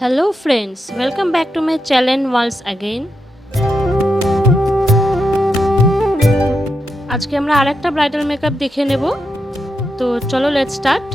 Hello friends welcome back to my channel once again আজকে আমরা আরেকটা ব্রাইডাল মেকআপ দেখে নেব। তো চলো লেট স্টার্ট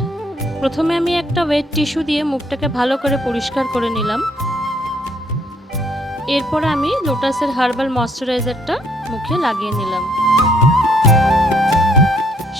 প্রথমে আমি একটা ওয়েট টিস্যু দিয়ে মুখটাকে ভালো করে পরিষ্কার করে নিলাম। এরপরে আমি লোটাসের হার্বাল ময়শ্চারাইজারটা মুখে লাগিয়ে নিলাম।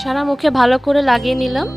সারা মুখে ভালো করে লাগিয়ে নিলাম।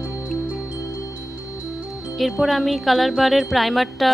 এরপর আমি কালার বারের প্রাইমারটা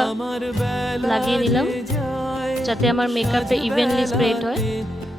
লাগিয়ে নিলাম যাতে আমার মেকআপটা ইভেনলি স্প্রেড হয়।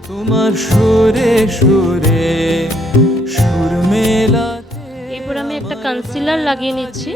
তোমার সুরে সুরে সুর মেলাতে এরপর আমি একটা কনসিলার লাগিয়ে নিচ্ছি।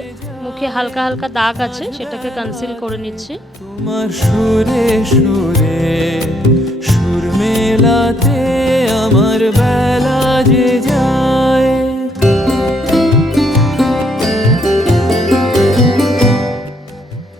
মুখে হালকা হালকা দাগ আছে সেটাকে কনসিল করে নিচ্ছি। তোমার সুরে সুর মেলাতে আমার বেলা যে যায়।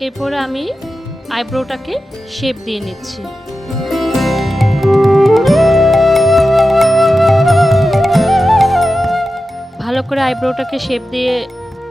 এরপরে আমি আইব্রোটাকে শেপ দিয়ে নিচ্ছি। ভালো করে আইব্রোটাকে শেপ দিয়ে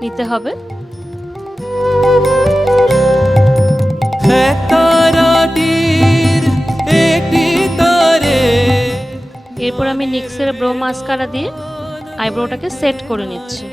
নিতে হবে। এক এরপর আমি নিক্সের ব্রো মাস্কারা দিয়ে আইব্রোটাকে সেট করে নিচ্ছি।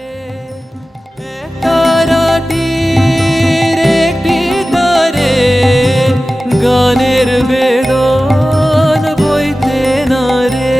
গানের বেদন বইতে না রে।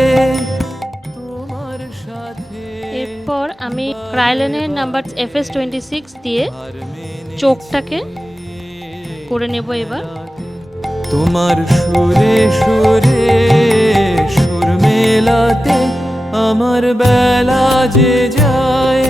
তোমার সাথে এরপর আমি ক্রাইলেনের number F S twenty six দিয়ে চোখটাকে করে নেব এবার। তোমার সুরে সুর মেলাতে আমার বেলা যে যায়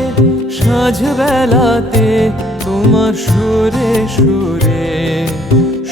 সাঁঝ বেলাতে তোমার সুরে সুরে।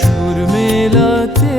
সুর মেলাতে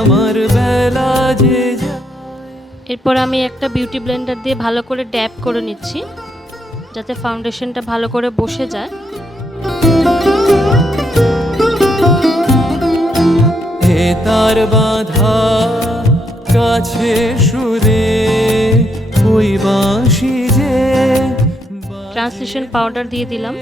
আমার বেলা যে যায়। এরপর আমি একটা বিউটি ব্লেন্ডার দিয়ে ভালো করে ড্যাপ করে নিচ্ছি যাতে ফাউন্ডেশনটা ভালো করে বসে যায়। তার বাঁধা কাছে সুরে ওই বাঁশি যে ট্রান্সলেশন পাউডার দিয়ে দিলাম।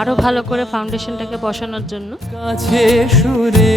আরও ভালো করে ফাউন্ডেশনটাকে বসানোর জন্য। কাছে সুরে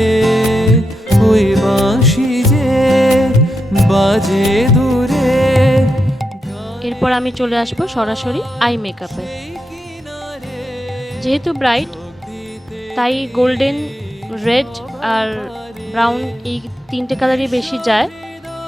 ওই বাঁশি যে বাজে দূরে। এরপর আমি চলে আসব সরাসরি আই মেকআপে যেহেতু ব্রাইট তাই গোল্ডেন রেড আর ব্রাউন এই তিনটে কালারই বেশি যায়।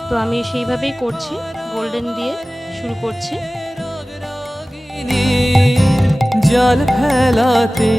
তো আমি সেইভাবেই করছি গোল্ডেন দিয়ে শুরু করছি। জাল ফেলাতে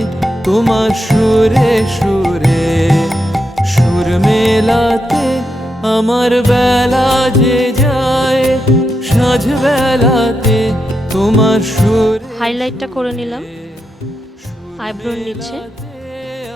তোমার সুরে সুরে সুর মেলাতে আমার বেলা যে যায় সাঁঝ বেলাতে তোমার সুর হাইলাইটটা করে নিলাম। আইব্রোর নিচে।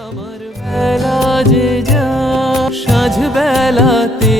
আমার বেলা যে যায় সাঁঝ বেলাতে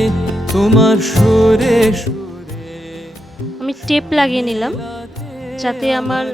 তোমার সুরে আমি টেপ লাগিয়ে নিলাম যাতে আমার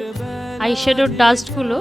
আইশ্যাডোর ডাস্টগুলো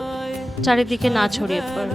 চারিদিকে না ছড়িয়ে পড়ে।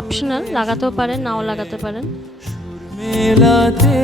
অপশনাল লাগাতেও পারেন নাও লাগাতে পারেন। মেলাতে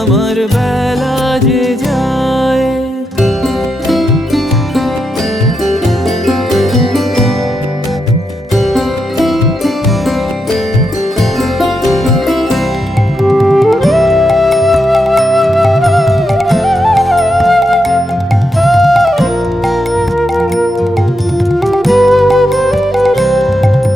আমার বেলা যে যায়।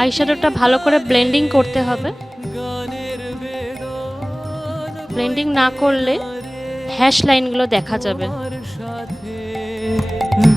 আইশ্যাডোটা ভালো করে ব্লেন্ডিং করতে হবে। ব্লেন্ডিং না করলে হ্যাশ লাইনগুলো দেখা যাবে।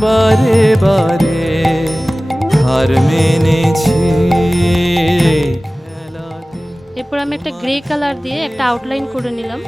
বারে বারে হার মেনেছি। এরপর আমি একটা গ্রে কালার দিয়ে একটা আউটলাইন করে নিলাম।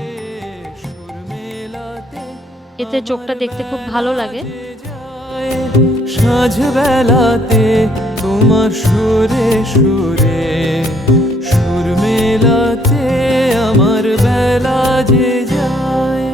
এতে চোখটা দেখতে খুব ভালো লাগে। বেলাতে তোমার সুরে সুরে সুর মেলাতে আমার বেলা যে যায়।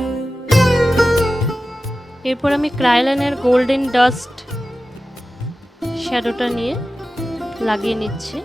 এরপর আমি ক্রাইলানের গোল্ডেন ডাস্ট শ্যাডোটা নিয়ে লাগিয়ে নিচ্ছি।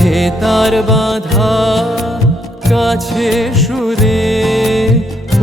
হে তার বাঁধা কাছে সুরে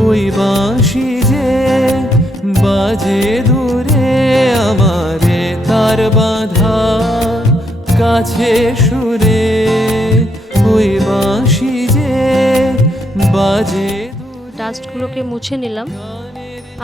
ওই বাঁশি যে বাজে দূরে আমারে তার বাঁধা কাছে সুরে ওই বাঁশি যে বাজে ডাস্টগুলোকে মুছে নিলাম।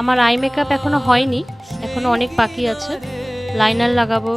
আমার আই মেকআপ এখনও হয়নি এখনও অনেক বাকি আছে। লাইনার লাগাবো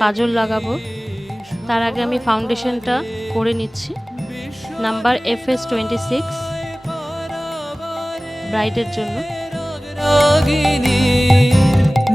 কাজল লাগাবো। তার আগে আমি ফাউন্ডেশনটা করে নিচ্ছি। Number F S twenty six ব্রাইডের জন্য।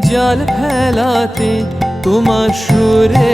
জাল ফেলাতে তোমার সুরে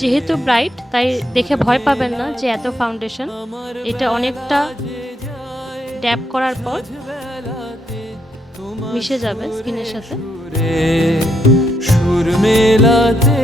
যেহেতু ব্রাইট তাই দেখে ভয় পাবেন না যে এত ফাউন্ডেশন। এটা অনেকটা ট্যাপ করার পর মিশে যাবে স্কিনের সাথে। সুর মেলাতে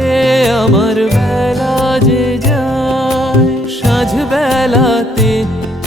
আমার বেলা যে যায় সাঁঝ বেলাতে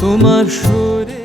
তোমার সুরে।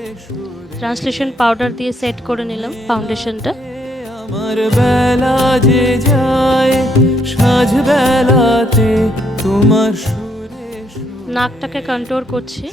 ট্রান্সলেশন পাউডার দিয়ে সেট করে নিলাম ফাউন্ডেশনটা। আমার বেলা যে যায় সাঁঝ বেলাতে তোমার সুরে নাকটাকে কন্ট্রোল করছি।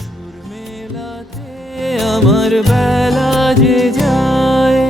আমার বেলা যে যায়।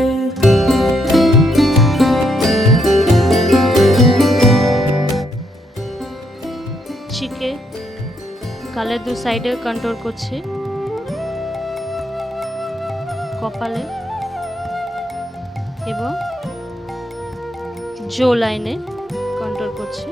চিকে গালের দু সাইডে কন্ট্রোল করছি। কপালে এবং জো লাইনে কন্ট্রোল করছি।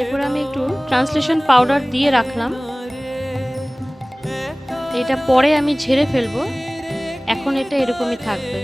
এরপর আমি একটু ট্রান্সলেশন পাউডার দিয়ে রাখলাম। এটা পরে আমি ঝেড়ে ফেলব। এখন এটা এরকমই থাকবে।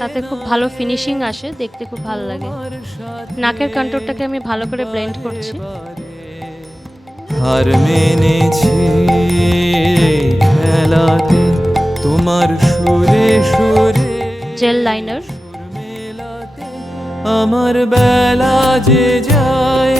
তাতে খুব ভালো ফিনিশিং আসে দেখতে খুব ভালো লাগে। নাকের কন্ট্রোলটাকে আমি ভালো করে ব্লেন্ড করছি। হার মেনেছি। খেলাতে তোমার সুরে সুরে জেল লাইনার। মেলাতে আমার বেলা যে যায়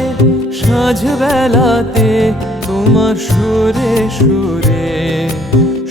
সাঁঝ বেলাতে তোমার সুরে সুরে।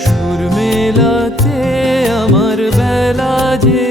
সুর মেলাতে আমার বেলা যে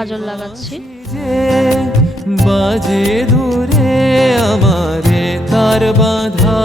কাজল লাগাচ্ছি। বাজে দূরে আমারে তার বাঁধা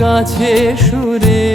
কাছে সুরে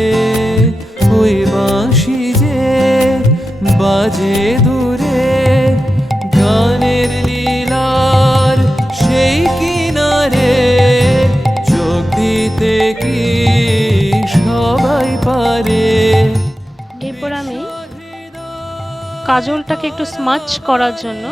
ওই বাঁশি যে বাজে দূরে কাজলটাকে একটু স্মাচ করার জন্য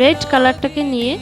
রেড কালারটাকে নিয়ে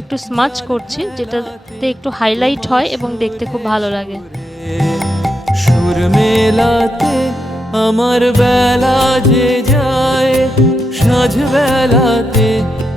একটু স্মাচ করছি যেটাতে একটু হাইলাইট হয় এবং দেখতে খুব ভালো লাগে। সুর মেলাতে আমার বেলা যে যায় সাঁঝ বেলাতে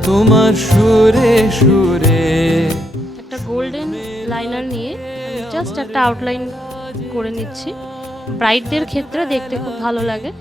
তোমার সুরে সুরে। একটা গোল্ডেন লাইনার নিয়ে জাস্ট একটা আউটলাইন করে নিচ্ছি। ব্রাইটদের ক্ষেত্রে দেখতে খুব ভালো লাগে।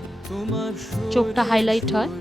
চোখটা হাইলাইট হয়।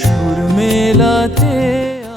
সুর মেলাতে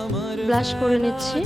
আমার ব্লাশ করে নিচ্ছি।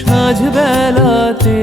সাঁঝ বেলাতে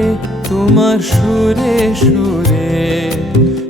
তোমার সুরে সুরে।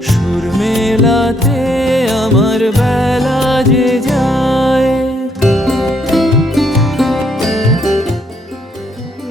সুর মেলাতে আমার বেলা যে যায়।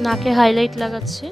নাকে হাইলাইট লাগাচ্ছি।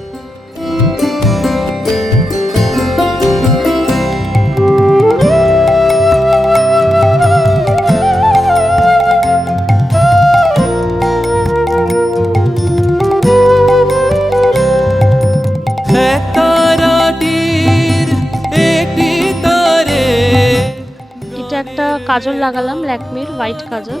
কাজল লাগালাম ল্যাকমির হোয়াইট কাজল।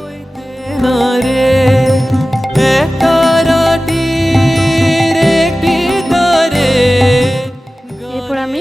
এরপর আমি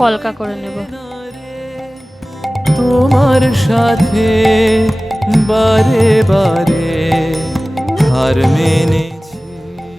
কলকা করে নেব। তোমার সাথে বারে বারে হার মেনেছি।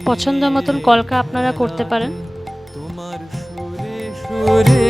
পছন্দ মতন কলকা আপনারা করতে পারেন। তোমার সুরে সুরে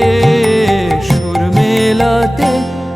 সুর মেলাতে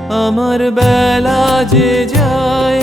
আমার বেলা যে যায়,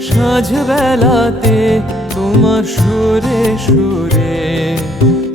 সাঁঝ বেলাতে তোমার সুরে সুরে।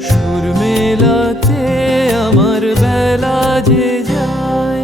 সুর মেলাতে আমার বেলা যে যায়।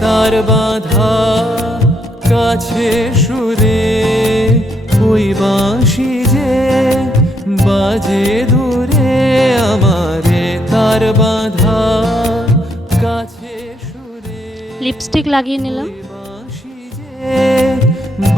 তার বাধা কাছে বাঁশি যে বাজে দূরে আমারে তার বাধা কাছে সুরে। লিপস্টিক লাগিয়ে নিলাম। বাঁশি যে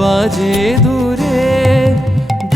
বাজে দূরে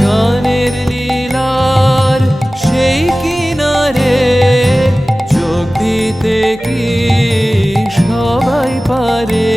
গানের লীলার সেই কিনারে চোখ দিতে কি সবাই পারে?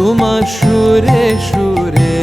তোমার সুরে সুরে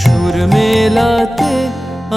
সুর মেলাতে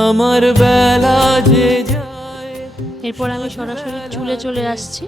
আমার বেলা যে এরপর আমি সরাসরি চুলে চলে আসছি।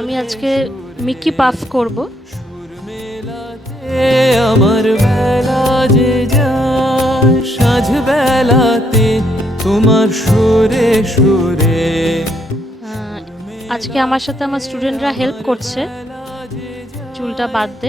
আমি আজকে মিকি পাফ করব। সুর মেলাতে আমার বেলা যে সাঁঝ বেলাতে তোমার সুরে সুরে আজকে আমার সাথে আমার স্টুডেন্টরা হেল্প করছে। চুলটা বাদ বাঁধতে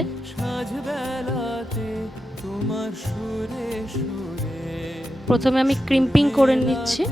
প্রথমে আমি ক্রিম্পিং করে নিচ্ছি।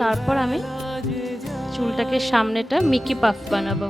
তারপর আমি চুলটাকে সামনেটা মিকি পাফ বানাবো।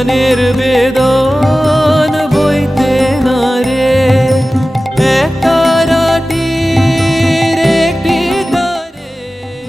গানের বেদন বইতে না রে।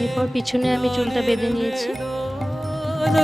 এরপর পিছনে আমি চুলটা বেঁধে নিয়েছি।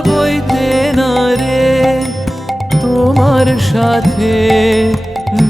বইতে না রে। তোমার সাথে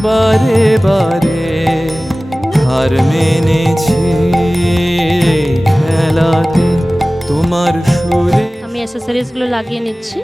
বারে বারে হার মেনেছি খেলাতে তোমার সুরে। আমি অ্যাসেসরিজগুলো লাগিয়ে নিচ্ছি।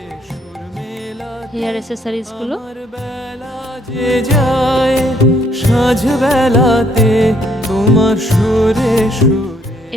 হেয়ার অ্যাসেসরিজগুলো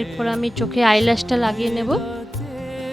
এরপর আমি চোখে আইল্যাশটা লাগিয়ে নেব।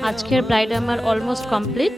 আজকের ব্রাইড আমার অলমোস্ট কমপ্লিট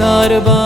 তার বাধা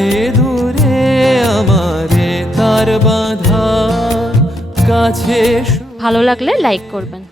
বাজে দূরে আমারে তার বাধা কাছে ভালো লাগলে লাইক করবেন।